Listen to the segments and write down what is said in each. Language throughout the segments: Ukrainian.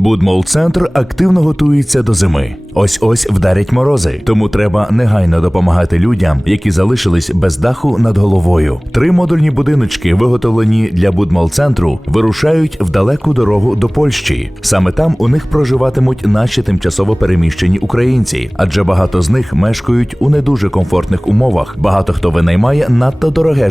Будмол центр активно готується до зими. Ось ось вдарять морози, тому треба негайно допомагати людям, які залишились без даху над головою. Три модульні будиночки, виготовлені для Будмол центру, вирушають в далеку дорогу до Польщі. Саме там у них проживатимуть наші тимчасово переміщені українці, адже багато з них мешкають у не дуже комфортних умовах. Багато хто винаймає надто дороге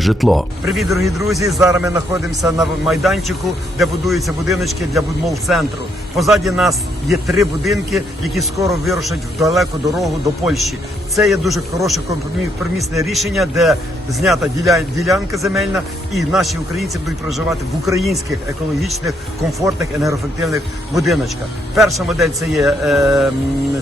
житло. Привіт, дорогі друзі! Зараз ми знаходимося на майданчику, де будуються будиночки для будмол центру. Позаді нас є три будинки, які скоро вирушать в далеку дорогу до Польщі. Це є дуже хороше компромісне рішення, де знята ділянка земельна, і наші українці будуть проживати в українських екологічних, комфортних, енергоефективних будиночках. Перша модель це є е,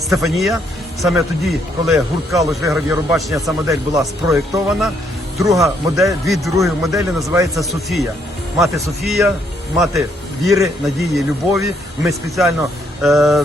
Стефанія. Саме тоді, коли гурт Калуш виграв Євробачення, ця модель була спроєктована. Друга модель, дві другі моделі називається Софія. Мати Софія, мати віри, надії, любові. Ми спеціально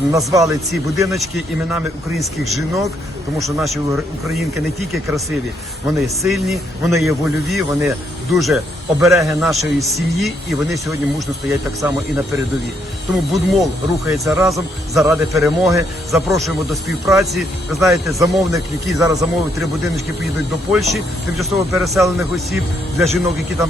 назвали ці будиночки іменами українських жінок, тому що наші українки не тільки красиві, вони сильні, вони є вольові, вони дуже обереги нашої сім'ї, і вони сьогодні мужньо стоять так само і на передовій. Тому Будмол рухається разом заради перемоги. Запрошуємо до співпраці. Ви знаєте, замовник, який зараз замовив три будиночки, поїдуть до Польщі, тимчасово переселених осіб для жінок, які там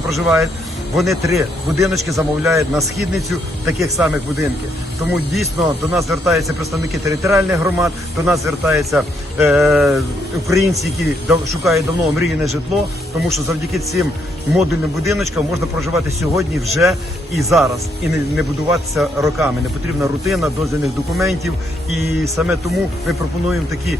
проживають. Вони три будиночки замовляють на східницю таких самих будинків. Тому дійсно до нас звертаються представники територіальних громад, до нас звертаються е, українці, які шукають давно мріяне житло, тому що завдяки цим модульним будиночкам можна проживати сьогодні, вже і зараз, і не, не будуватися роками. Не потрібна рутина дозвільних документів. І саме тому ми пропонуємо такі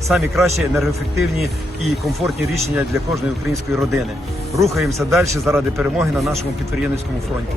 самі кращі енергоефективні і комфортні рішення для кожної української родини. Рухаємося далі заради перемоги на нашому підприємницькому фронті.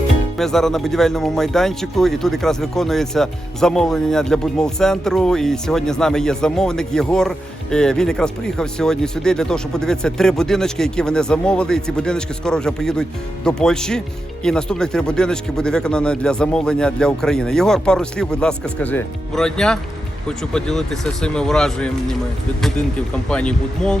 Ми зараз на будівельному майданчику, і тут якраз виконується замовлення для будмол-центру. І сьогодні з нами є замовник Єгор. Е, Він якраз приїхав сьогодні сюди для того, щоб подивитися три будиночки, які вони замовили. І ці будиночки скоро вже поїдуть до Польщі. І наступних три будиночки буде виконано для замовлення для України. Єгор, пару слів, будь ласка, скажи. Доброго дня! Хочу поділитися своїми враженнями від будинків компанії Будмол.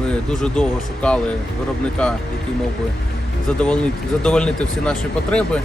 Ми дуже довго шукали виробника, який мав би задовольнити, задовольнити всі наші потреби.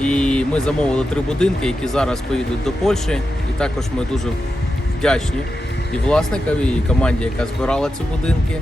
І ми замовили три будинки, які зараз поїдуть до Польщі. І також ми дуже вдячні і власникові, і команді, яка збирала ці будинки.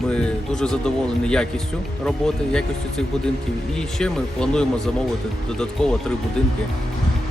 Ми дуже задоволені якістю роботи, якістю цих будинків. І ще ми плануємо замовити додатково три будинки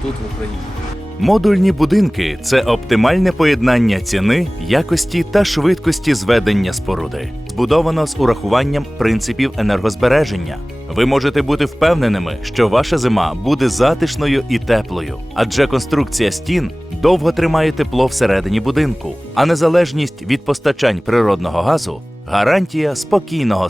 тут в Україні. Модульні будинки це оптимальне поєднання ціни, якості та швидкості зведення споруди. Збудовано з урахуванням принципів енергозбереження. Ви можете бути впевненими, що ваша зима буде затишною і теплою, адже конструкція стін довго тримає тепло всередині будинку, а незалежність від постачань природного газу гарантія спокійного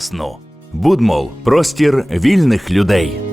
сну. Будмол простір вільних людей.